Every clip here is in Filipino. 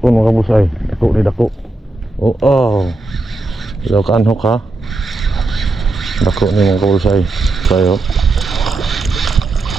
Kung mga busay, dako ni dako. Oh, oh. Ilaw ka anhok ha. Dako ni mga kabulsay. Sayo.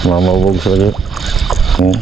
Mamawog sa lagi. Hmm.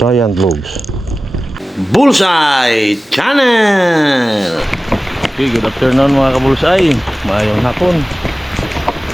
Giant logs. Bullseye Channel! Okay, good afternoon mga kabulsay. Maayong hapon.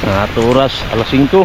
Ato oras, alas 5.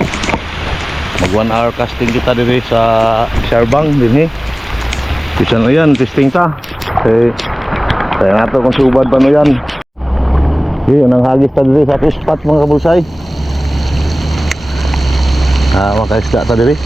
Mag 1 hour casting kita diri sa Sharbang din eh. Bisa na yan, testing ta. Okay. Kaya nga to kung subad pa no yan. Yun ang hagis ta diri sa fish spot mga kabulsay. Ah, makaisda ta diri.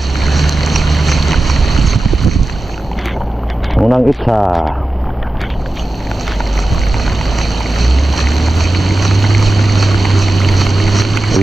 Unang itsa.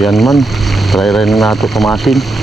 Ayan man. Try rin na nato kamasin.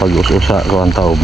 Pag-us-usa ko ang taob.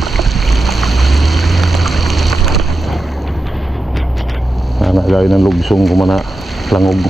Ana gawin ng lugsong ko mana langog.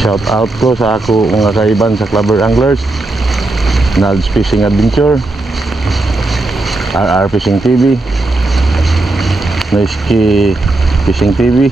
Shout out ko sa ako mga kaiban sa Clubber Anglers. Nalds Fishing Adventure RR Fishing TV Noiski Fishing TV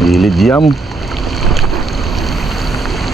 Lidyam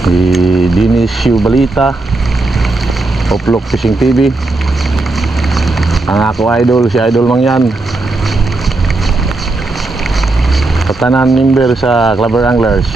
di Dinis Yu Balita Oplok Fishing TV ang ako idol si Idol Mangyan Patanan member sa Clubber Anglers.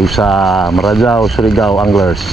Ug sa Marajao Surigao Anglers.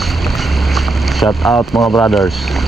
Shout out mga brothers.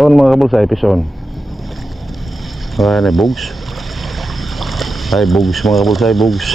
On mga kabulsay, fish on. Ayan ay bugs. Ay bugs mga kabulsay, bugs.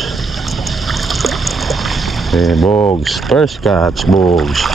Eh, bugs. First catch, bugs.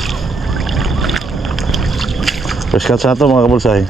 First catch na to mga kabulsay.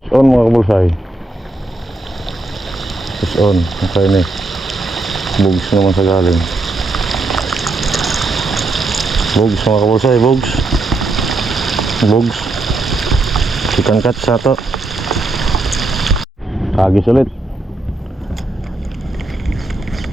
Fish on mga kabulsay. Fish on. Okay ni. Bugs naman sa galing. Bugs mga kabulsay, bugs. Bugs. Chicken cut sa to. Kagis ulit.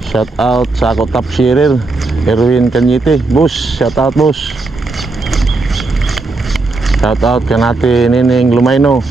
Shout out sa ako top shearer. Erwin Canyete. Boss, shout out boss. Shout out ka natin Nining Lumayno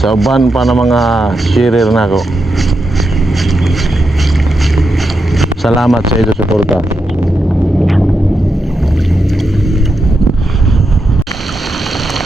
sa uban pa ng mga shearer na ako salamat sa inyo suporta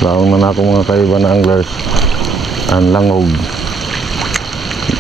laong na ako mga kaiba na anglers ang langog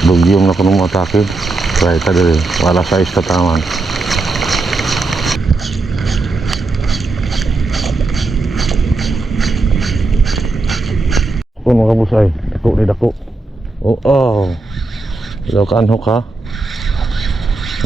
dugyom na ko ng mga atake try ta dili wala sa isa taman Kung mga busay, dako ni dako. Oh, oh. Ilaw ka anhok.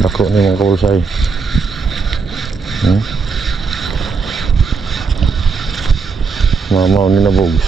Dako ni mga kabusay. Hmm? Mamaw ni nabugs.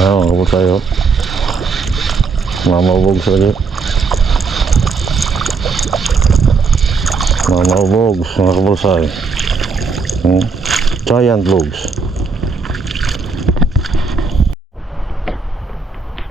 Ah, mga kabusay oh. Mamaw bugs lagi. Mamaw bugs, mga kabusay. Hmm? Giant bugs.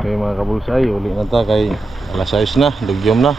Okay mga kabulsay, uli na ta kay alas 6 na, dugyom na.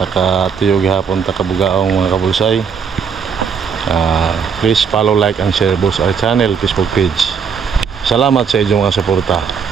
Nakatuyog hapon ta kabugaong mga kabulsay. Ah, please follow, like, and share both our channel, Facebook page. Salamat sa inyong mga suporta.